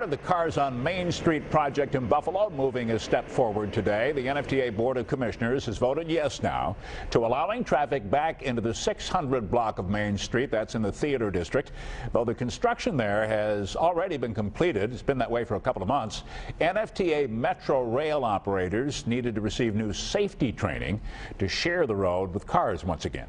Part of the Cars on Main Street project in Buffalo moving a step forward today. The NFTA Board of Commissioners has voted yes now to allowing traffic back into the 600 block of Main Street. That's in the Theater District. Though the construction there has already been completed, it's been that way for a couple of months. NFTA Metro rail operators needed to receive new safety training to share the road with cars once again.